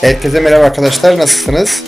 Herkese merhaba arkadaşlar nasılsınız?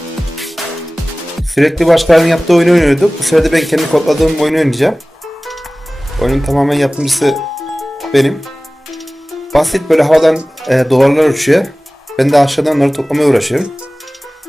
Sürekli başkalarının yaptığı oyunu oynuyorduk. Bu de ben kendi kodladığım oyunu oynayacağım. Oyunun tamamen yapımcısı benim. Basit böyle havadan e, dolarlar uçuyor. Ben de aşağıdan onları toplamaya uğraşıyorum.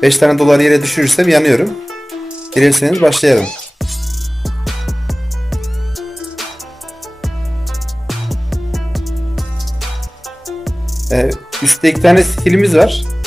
5 tane dolar yere düşürürsem yanıyorum. Dilerseniz başlayalım. E, üstte iki tane skillimiz var.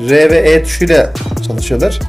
R ve E tuşuyla çalışıyorlar.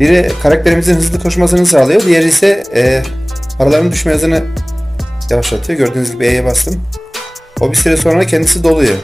Biri karakterimizin hızlı koşmasını sağlıyor. Diğeri ise e, paraların düşme hızını yavaşlatıyor. Gördüğünüz gibi E'ye bastım. O bir süre sonra kendisi doluyor.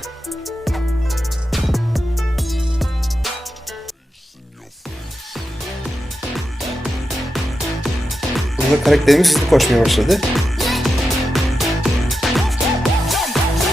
Burada karakterimiz hızlı koşmaya başladı.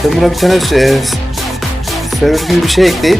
Ben buna bir tane e, server gibi bir şey ekleyip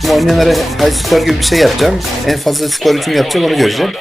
tüm oynayanlara high score gibi bir şey yapacağım. En fazla skor kim yapacak onu göreceğim.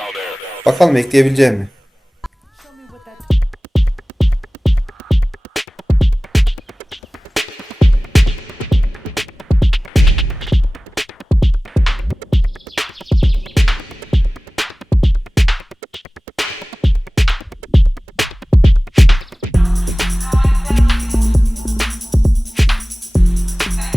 Bakalım ekleyebileceğim mi?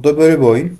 Bu da böyle bir oyun.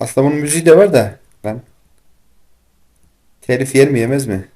Aslında bunun müziği de var da lan. Telif yer mi yemez mi?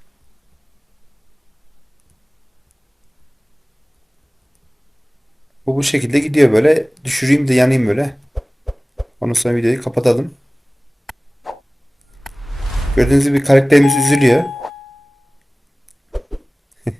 Bu bu şekilde gidiyor böyle. Düşüreyim de yanayım böyle. Ondan sonra videoyu kapatalım. Gördüğünüz gibi karakterimiz üzülüyor.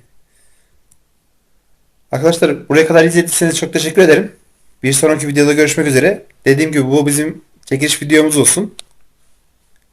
Arkadaşlar buraya kadar izlediyseniz çok teşekkür ederim. Bir sonraki videoda görüşmek üzere. Dediğim gibi bu bizim çekiliş videomuz olsun.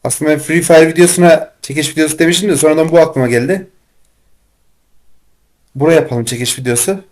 Aslında Free Fire videosuna çekiliş videosu demiştim de sonradan bu aklıma geldi. Buraya yapalım çekiliş videosu.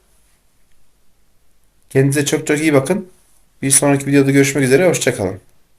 Kendinize çok çok iyi bakın. Bir sonraki videoda görüşmek üzere. Hoşçakalın.